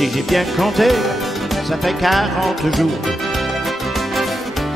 Si j'ai bien compté, ça fait 40 jours.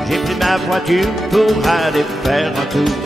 J'ai pris ma voiture pour aller faire un tour.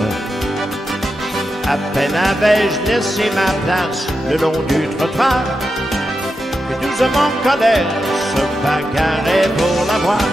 À peine avais-je laissé ma place le long du trottoir que doucement colère se bagarrait pour la voir.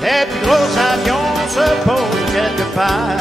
Les plus gros avions se posent quelque part.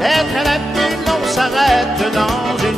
Les trains l'on s'arrête dans une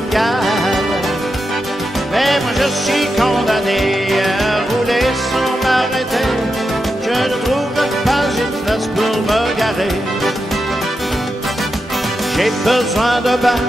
J'ai besoin de bain,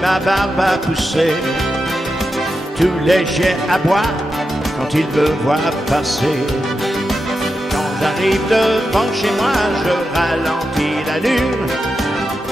ma barbe a poussé. Les jets à boire quand il me voit passer. Quand j'arrive devant chez moi, je ralentis la lune.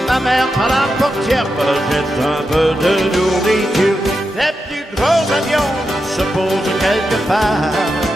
Ma mère par la portière me jette un peu de nourriture. Les plus gros avions se posent quelque part.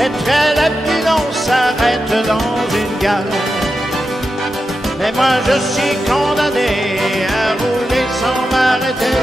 Les très on s'arrête dans une gare. Mais moi je suis condamné à rouler sans m'arrêter.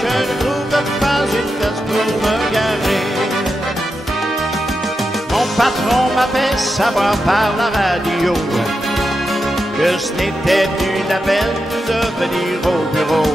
Je ne trouve pas une place pour me garer. Mon patron m'a fait savoir par la radio que ce n'était plus la peine de venir au bureau.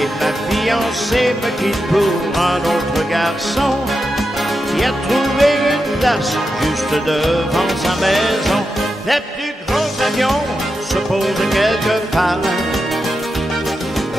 Et ma fiancée me quitte pour un autre garçon juste devant sa maison. Les plus grands avions se posent quelque part.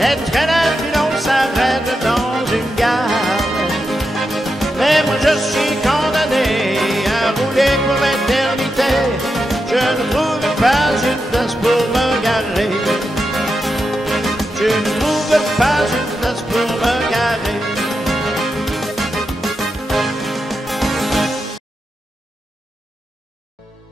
Les traîneurs du s'arrêtent dans une gare. Mais moi je suis condamné à rouler pour l'éternité. Je ne trouve pas une place pour me garer. Je ne trouve pas une